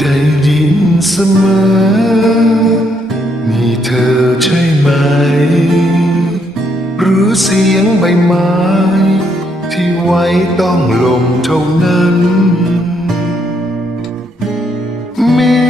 ได้ยินเสมอ มีเธอใช่ไหมรือเสียงใบไม้ ที่ไว้ต้องลมเท่านั้นแม้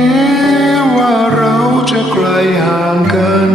ว่าเราจะไกลห่างกัน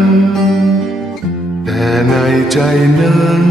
แต่ในใจนั้น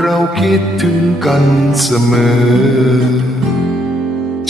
เราคิดถึงกันเสมอ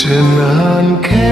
จะนานแค่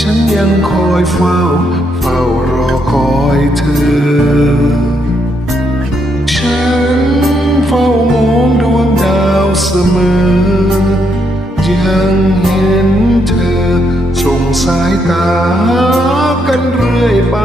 ฉันยังคอยเฝ้า เฝ้ารอคอยเธอ ฉันเฝ้ามองดวงดาวเสมอ ยังเห็นเธอส่งสายตากันเรื่อยไป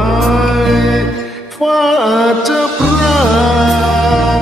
ฟ้าอาจจะพราก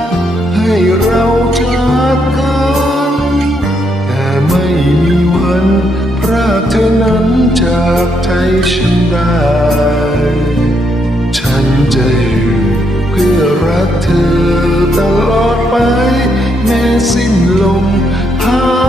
ให้เราจากกัน แต่ไม่มีวันพรากเธอนั้นากใจฉันได้ ฉันจะอยู่เพื่อรักเธอตลอดไป แม้สิ้นลมหาย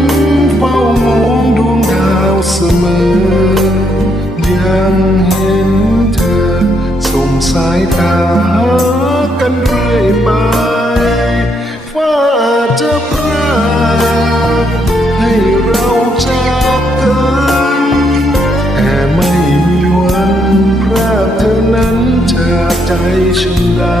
ใจฉันได้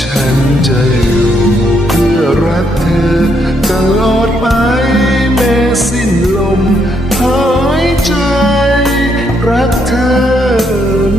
ฉันจะอยู่เพื่อรักเธอตลอดไปแม้สิ้นลมหายใจ รักเธอ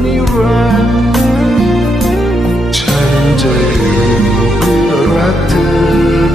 นิรันดร์ฉันจะอยู่เพื่อรักเธอ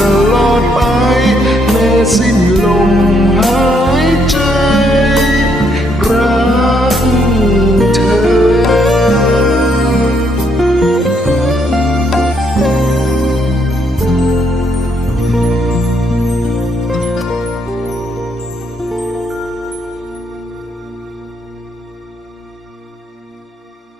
ตลอดไปแม้สิ้นลม